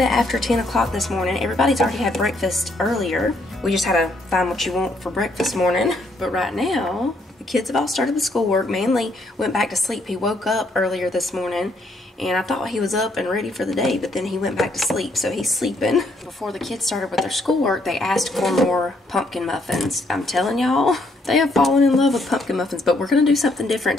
bit after 10 o'clock this morning. Everybody's already had breakfast earlier. We just had to find what you want for breakfast morning. But right now, the kids have all started the schoolwork. Manly went back to sleep. He woke up earlier this morning and I thought he was up and ready for the day, but then he went back to sleep, so he's sleeping. Before the kids started with their schoolwork, they asked for more pumpkin muffins. I'm telling y'all, they have fallen in love with pumpkin muffins, but we're going to do something different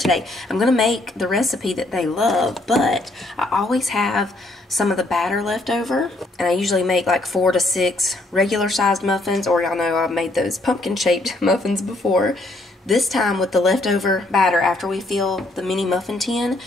today. I'm going to make the recipe that they love, but I always have some of the batter left over, and I usually make like four to six regular sized muffins, or y'all know I've made those pumpkin shaped muffins before. This time with the leftover batter after we fill the mini muffin tin,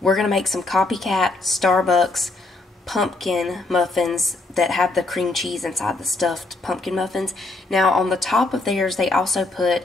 we're going to make some copycat Starbucks pumpkin muffins that have the cream cheese inside the stuffed pumpkin muffins. Now on the top of theirs they also put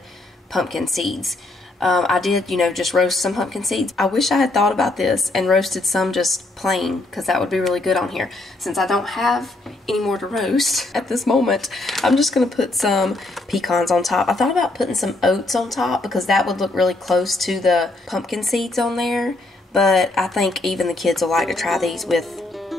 pumpkin seeds. Um, I did, you know, just roast some pumpkin seeds. I wish I had thought about this and roasted some just plain because that would be really good on here. Since I don't have any more to roast at this moment, I'm just going to put some pecans on top. I thought about putting some oats on top because that would look really close to the pumpkin seeds on there. But I think even the kids will like to try these with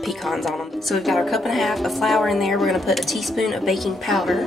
pecans on them. So we've got our cup and a half of flour in there. We're going to put a teaspoon of baking powder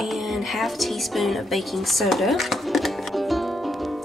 and half a teaspoon of baking soda.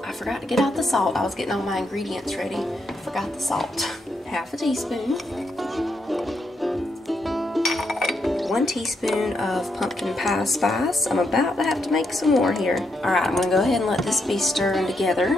I forgot to get out the salt. I was getting all my ingredients ready. Forgot the salt. Half a teaspoon. One teaspoon of pumpkin pie spice. I'm about to have to make some more here. Alright, I'm going to go ahead and let this be stirring together.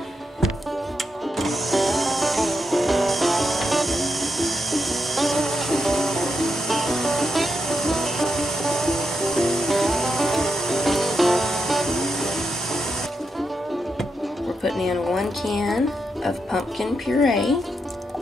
We're putting in one can of pumpkin puree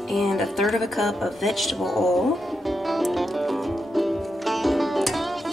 and a third of a cup of vegetable oil,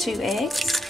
two eggs,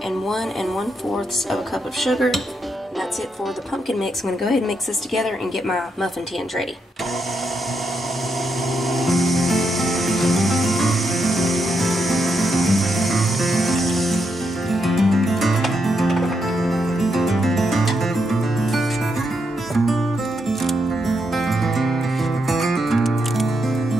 and one and one fourths of a cup of sugar. That's it for the pumpkin mix. I'm going to go ahead and mix this together and get my muffin tins ready.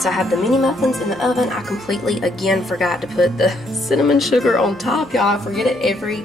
So I have the mini muffins in the oven. I completely, again, forgot to put the cinnamon sugar on top, y'all. I forget it every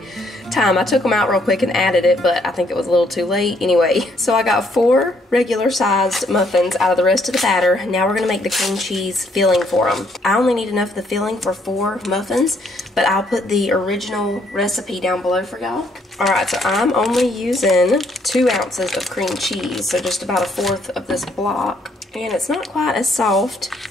time. I took them out real quick and added it, but I think it was a little too late. Anyway, so I got four regular sized muffins out of the rest of the batter. Now we're to make the cream cheese filling for them. I only need enough of the filling for four muffins, but I'll put the original recipe down below for y'all. Alright, so I'm only using two ounces of cream cheese, so just about a fourth of this block and it's not quite as soft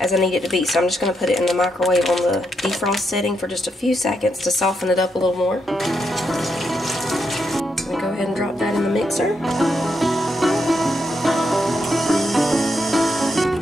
as I need it to be. So I'm just going to put it in the microwave on the defrost setting for just a few seconds to soften it up a little more. I'm going to go ahead and drop that in the mixer.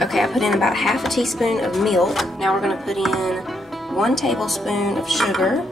Okay, I put in about half a teaspoon of milk. Now we're going to put in one tablespoon of sugar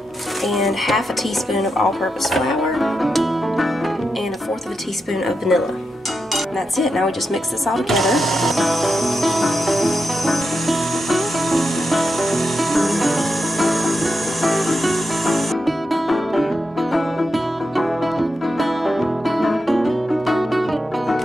and half a teaspoon of all-purpose flour and a fourth of a teaspoon of vanilla. And that's it. Now we just mix this all together.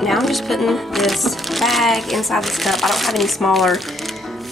Now I'm just putting this bag inside this cup. I don't have any smaller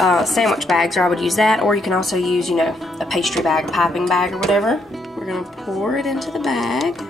uh, sandwich bags or I would use that or you can also use, you know, a pastry bag, piping bag or whatever. We're going to pour it into the bag.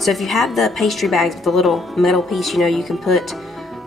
So if you have the pastry bags with the little metal piece, you know, you can put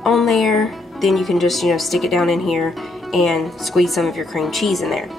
on there, then you can just, you know, stick it down in here and squeeze some of your cream cheese in there.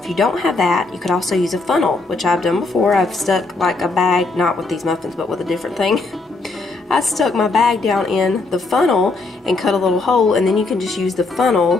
If you don't have that, you could also use a funnel, which I've done before. I've stuck like a bag, not with these muffins, but with a different thing. I stuck my bag down in the funnel and cut a little hole and then you can just use the funnel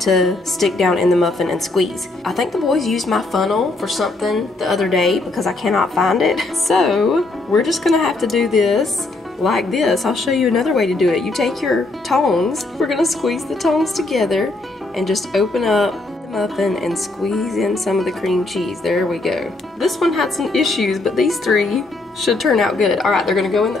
to stick down in the muffin and squeeze. I think the boys used my funnel for something the other day because I cannot find it. So we're just gonna have to do this like this. I'll show you another way to do it. You take your tongs, we're gonna squeeze the tongs together and just open up the muffin and squeeze in some of the cream cheese. There we go. This one had some issues, but these three should turn out good. All right, they're gonna go in the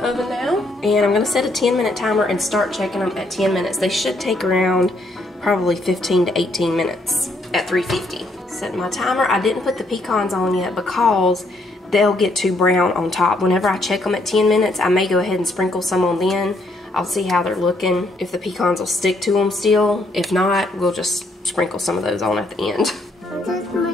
oven now. And I'm gonna set a 10 minute timer and start checking them at 10 minutes. They should take around probably 15 to 18 minutes at 350. Setting my timer. I didn't put the pecans on yet because they'll get too brown on top. Whenever I check them at 10 minutes, I may go ahead and sprinkle some on then. I'll see how they're looking, if the pecans will stick to them still. If not, we'll just sprinkle some of those on at the end.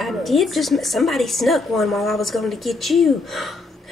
I did just, somebody snuck one while I was going to get you.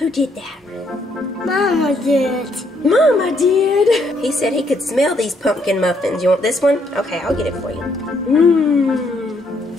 Who did that? Mama did. Mama did. He said he could smell these pumpkin muffins. You want this one? Okay, I'll get it for you. Mmm.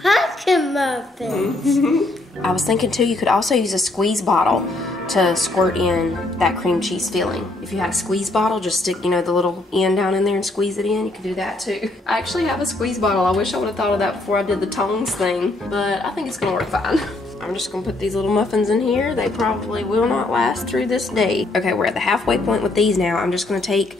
Pumpkin muffins. I was thinking too, you could also use a squeeze bottle to squirt in that cream cheese filling. If you had a squeeze bottle, just stick, you know, the little end down in there and squeeze it in. You can do that too. I actually have a squeeze bottle. I wish I would have thought of that before I did the tongs thing, but I think it's gonna work fine. I'm just gonna put these little muffins in here. They probably will not last through this day. Okay, we're at the halfway point with these now. I'm just gonna take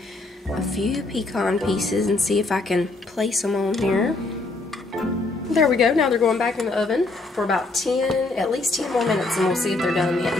a few pecan pieces and see if I can place them on here. There we go. Now they're going back in the oven for about 10, at least 10 more minutes and we'll see if they're done then.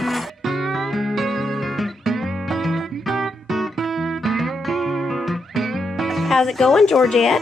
How's it going, Georgette?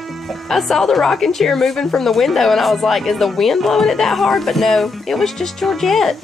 I saw the rocking chair moving from the window and I was like, is the wind blowing it that hard? But no, it was just Georgette.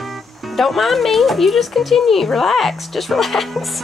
Don't mind me. You just continue. Relax. Just relax.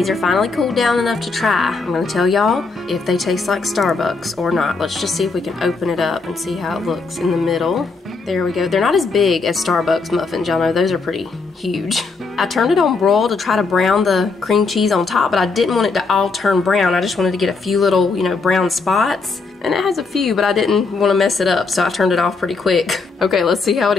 These are finally cooled down enough to try. I'm gonna tell y'all if they taste like Starbucks or not. Let's just see if we can open it up and see how it looks in the middle. There we go. They're not as big as Starbucks muffins. Y'all know those are pretty huge. I turned it on broil to try to brown the cream cheese on top, but I didn't want it to all turn brown. I just wanted to get a few little, you know, brown spots. And it has a few, but I didn't want to mess it up, so I turned it off pretty quick. Okay, let's see how it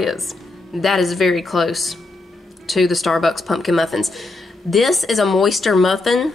is. That is very close to the Starbucks pumpkin muffins. This is a moister muffin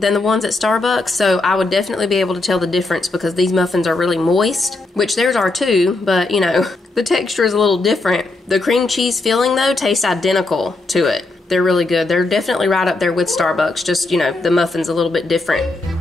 than the ones at Starbucks, so I would definitely be able to tell the difference because these muffins are really moist, which theirs are too, but you know, the texture is a little different. The cream cheese filling though tastes identical to it. They're really good. They're definitely right up there with Starbucks, just, you know, the muffin's a little bit different.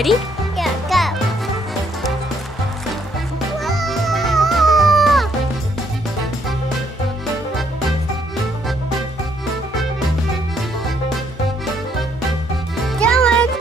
Ready? Yeah, go.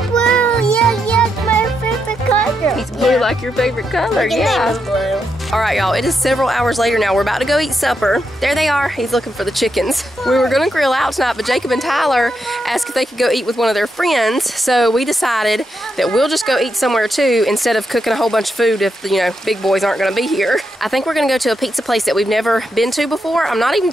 Blue. Yeah, yeah, my favorite color. He's blue yeah. like your favorite color, yeah. name is blue. All right, y'all, it is several hours later now. We're about to go eat supper. There they are. He's looking for the chickens. We were gonna grill out tonight, but Jacob and Tyler asked if they could go eat with one of their friends. So we decided that we'll just go eat somewhere too instead of cooking a whole bunch of food if, you know, big boys aren't gonna be here. I think we're gonna go to a pizza place that we've never been to before. I'm not even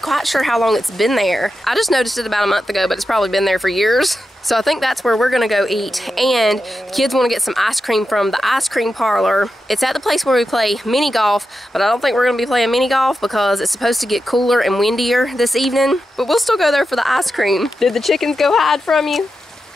quite sure how long it's been there. I just noticed it about a month ago, but it's probably been there for years. So I think that's where we're gonna go eat. And the kids wanna get some ice cream from the ice cream parlor. It's at the place where we play mini golf, but I don't think we're gonna be playing mini golf because it's supposed to get cooler and windier this evening. But we'll still go there for the ice cream. Did the chickens go hide from you?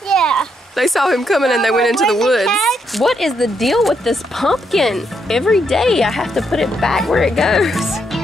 Yeah. They saw him coming and they went into the woods. What is the deal with this pumpkin? Every day I have to put it back where it goes.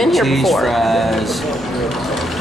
Been here cheese before. fries,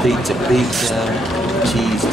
pizza, pizza, uh, cheese,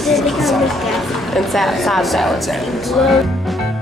And sa- side salad. salads.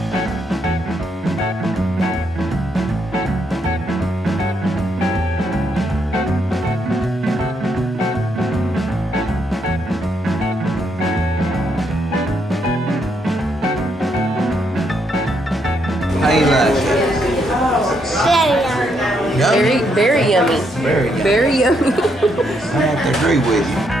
Very, yummy. Very yummy. Very yummy. I have to agree with you.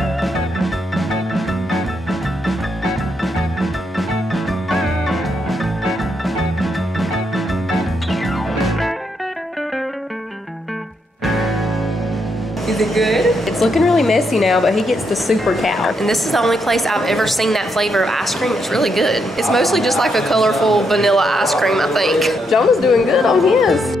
Is it good? It's looking really messy now, but he gets the super cow. And this is the only place I've ever seen that flavor of ice cream. It's really good. It's mostly just like a colorful vanilla ice cream, I think. Jonah's doing good on his.